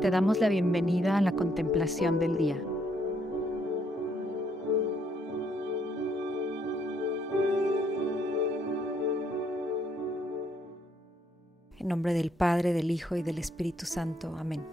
Te damos la bienvenida a la contemplación del día. En nombre del Padre, del Hijo y del Espíritu Santo. Amén.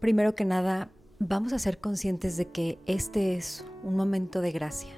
Primero que nada, vamos a ser conscientes de que este es un momento de gracia.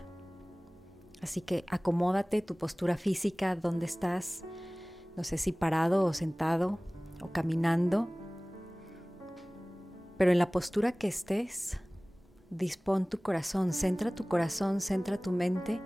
Así que acomódate tu postura física, donde estás, no sé si parado o sentado o caminando, pero en la postura que estés, dispón tu corazón, centra tu corazón, centra tu mente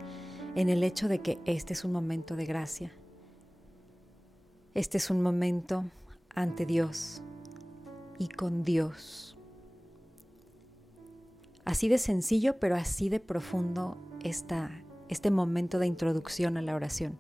en el hecho de que este es un momento de gracia. Este es un momento ante Dios y con Dios. Así de sencillo, pero así de profundo está este momento de introducción a la oración.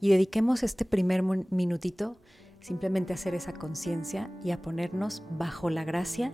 Y dediquemos este primer minutito simplemente hacer esa conciencia y a ponernos bajo la gracia,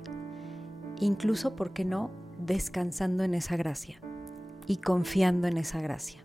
incluso, ¿por qué no?, descansando en esa gracia y confiando en esa gracia.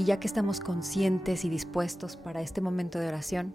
Y ya que estamos conscientes y dispuestos para este momento de oración,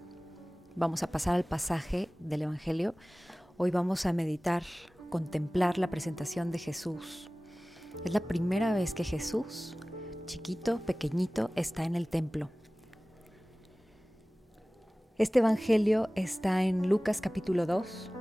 vamos a pasar al pasaje del Evangelio. Hoy vamos a meditar, contemplar la presentación de Jesús. Es la primera vez que Jesús, chiquito, pequeñito, está en el templo. Este Evangelio está en Lucas capítulo 2,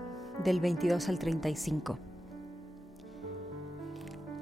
del 22 al 35.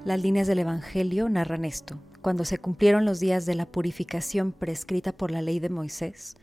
Las líneas del Evangelio narran esto cuando se cumplieron los días de la purificación prescrita por la ley de Moisés,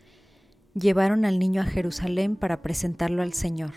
llevaron al niño a Jerusalén para presentarlo al Señor,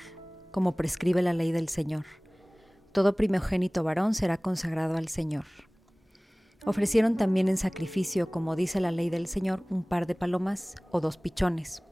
como prescribe la ley del Señor. Todo primogénito varón será consagrado al Señor. Ofrecieron también en sacrificio, como dice la ley del Señor, un par de palomas o dos pichones.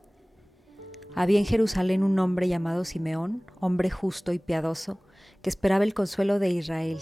Había en Jerusalén un hombre llamado Simeón, hombre justo y piadoso, que esperaba el consuelo de Israel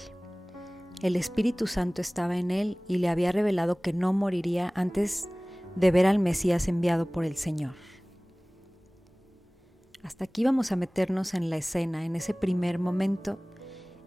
el Espíritu Santo estaba en él y le había revelado que no moriría antes de ver al Mesías enviado por el Señor. Hasta aquí vamos a meternos en la escena, en ese primer momento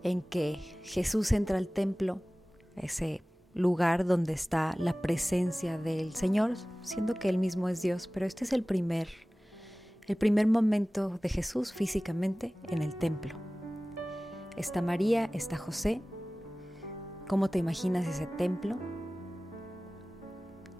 en que Jesús entra al templo, ese lugar donde está la presencia del Señor, siendo que él mismo es Dios, pero este es el primer el primer momento de Jesús físicamente en el templo. Está María, está José, ¿Cómo te imaginas ese templo?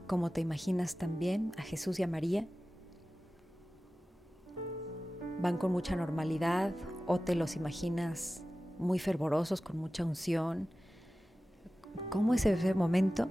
¿Cómo te imaginas también a Jesús y a María? ¿Van con mucha normalidad o te los imaginas muy fervorosos, con mucha unción? ¿Cómo es ese momento?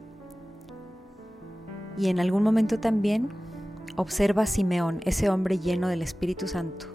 Y en algún momento también observa a Simeón, ese hombre lleno del Espíritu Santo.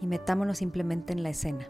Y metámonos simplemente en la escena.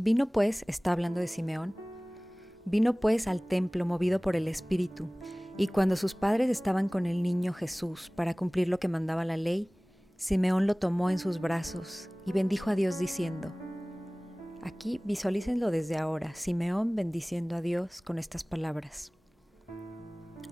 Vino pues, está hablando de Simeón, vino pues al templo movido por el Espíritu, y cuando sus padres estaban con el niño Jesús para cumplir lo que mandaba la ley, Simeón lo tomó en sus brazos y bendijo a Dios diciendo, Aquí visualícenlo desde ahora, Simeón bendiciendo a Dios con estas palabras.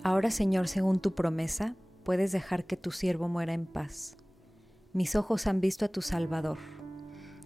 Ahora Señor, según tu promesa, puedes dejar que tu siervo muera en paz. Mis ojos han visto a tu Salvador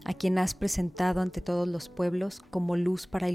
a quien has presentado ante todos los pueblos como luz para,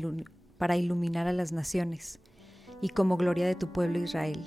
para iluminar a las naciones y como gloria de tu pueblo Israel.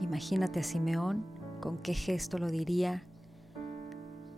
Imagínate a Simeón, con qué gesto lo diría,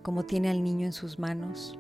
cómo tiene al niño en sus manos.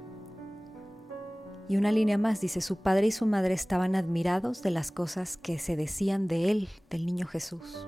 Y una línea más dice, su padre y su madre estaban admirados de las cosas que se decían de él, del niño Jesús.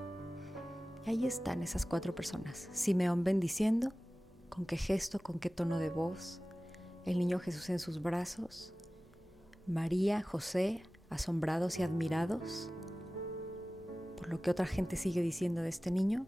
Y ahí están esas cuatro personas, Simeón bendiciendo, con qué gesto, con qué tono de voz, el niño Jesús en sus brazos, María, José, asombrados y admirados por lo que otra gente sigue diciendo de este niño.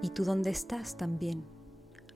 ¿Y tú dónde estás también?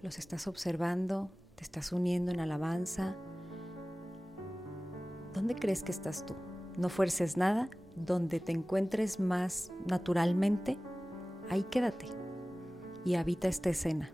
¿Los estás observando? ¿Te estás uniendo en alabanza? ¿Dónde crees que estás tú? No fuerces nada, donde te encuentres más naturalmente, ahí quédate y habita esta escena.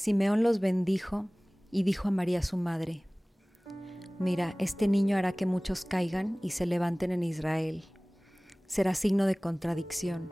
Simeón los bendijo y dijo a María su madre, Mira, este niño hará que muchos caigan y se levanten en Israel. Será signo de contradicción,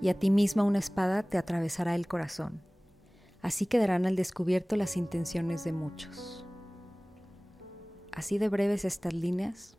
y a ti misma una espada te atravesará el corazón. Así quedarán al descubierto las intenciones de muchos. Así de breves estas líneas,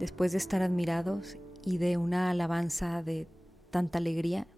después de estar admirados y de una alabanza de tanta alegría,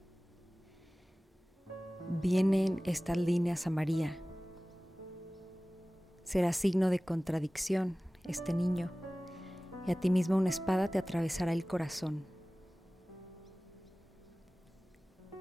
vienen estas líneas a María. Será signo de contradicción este niño, y a ti mismo una espada te atravesará el corazón.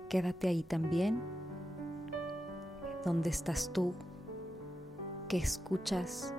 Quédate ahí también. ¿Dónde estás tú? ¿Qué escuchas?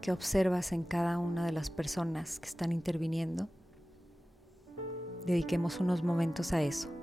¿Qué observas en cada una de las personas que están interviniendo? Dediquemos unos momentos a eso.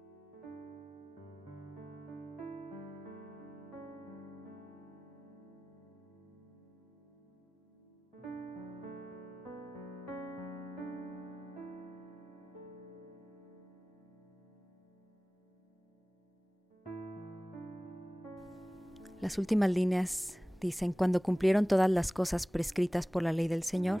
Las últimas líneas dicen, cuando cumplieron todas las cosas prescritas por la ley del Señor,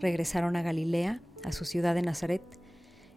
regresaron a Galilea, a su ciudad de Nazaret.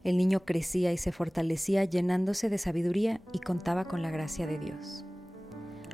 El niño crecía y se fortalecía llenándose de sabiduría y contaba con la gracia de Dios.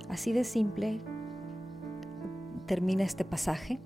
Así de simple termina este pasaje.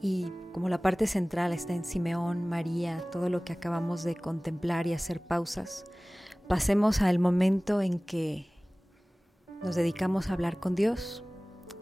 Y como la parte central está en Simeón, María, todo lo que acabamos de contemplar y hacer pausas, pasemos al momento en que nos dedicamos a hablar con Dios,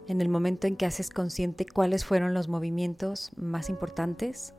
en el momento en que haces consciente cuáles fueron los movimientos más importantes,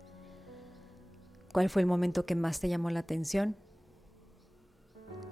cuál fue el momento que más te llamó la atención,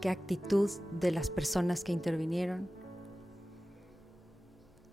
qué actitud de las personas que intervinieron,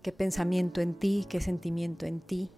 qué pensamiento en ti, qué sentimiento en ti,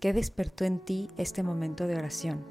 qué despertó en ti este momento de oración.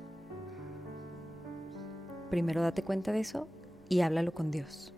Primero date cuenta de eso y háblalo con Dios.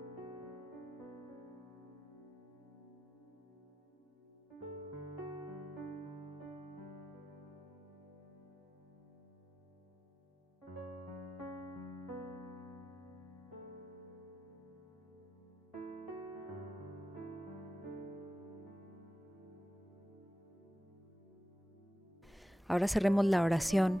Ahora cerremos la oración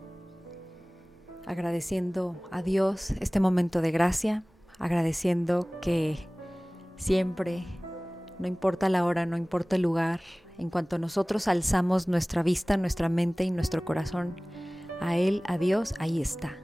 agradeciendo a Dios este momento de gracia, agradeciendo que siempre, no importa la hora, no importa el lugar, en cuanto nosotros alzamos nuestra vista, nuestra mente y nuestro corazón a Él, a Dios, ahí está.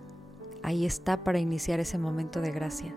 Ahí está para iniciar ese momento de gracia.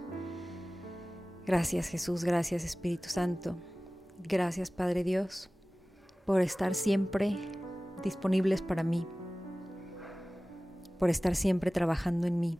Gracias Jesús, gracias Espíritu Santo. Gracias Padre Dios por estar siempre disponibles para mí, por estar siempre trabajando en mí.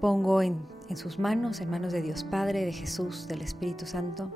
Pongo en, en, sus manos, en manos de Dios Padre, de Jesús, del Espíritu Santo,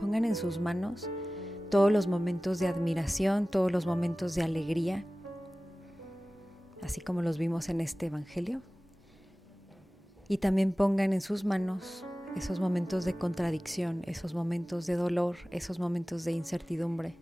pongan en sus manos todos los momentos de admiración, todos los momentos de alegría, así como los vimos en este Evangelio. Y también pongan en sus manos esos momentos de contradicción, esos momentos de dolor, esos momentos de incertidumbre.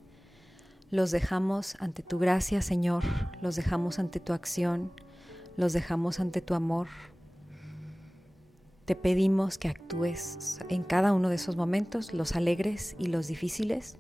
Los dejamos ante tu gracia, Señor, los dejamos ante tu acción, los dejamos ante tu amor. Te pedimos que actúes en cada uno de esos momentos, los alegres y los difíciles,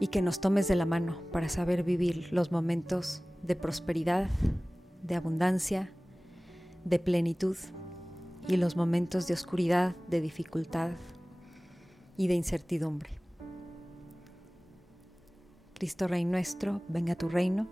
y que nos tomes de la mano para saber vivir los momentos de prosperidad, de abundancia, de plenitud y los momentos de oscuridad, de dificultad y de incertidumbre. Cristo Rey nuestro, venga tu reino.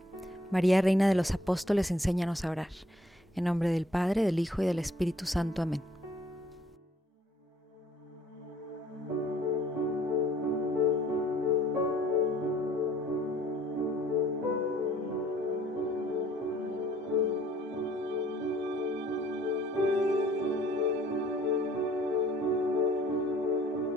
María, Reina de los Apóstoles, enséñanos a orar. En nombre del Padre, del Hijo y del Espíritu Santo. Amén.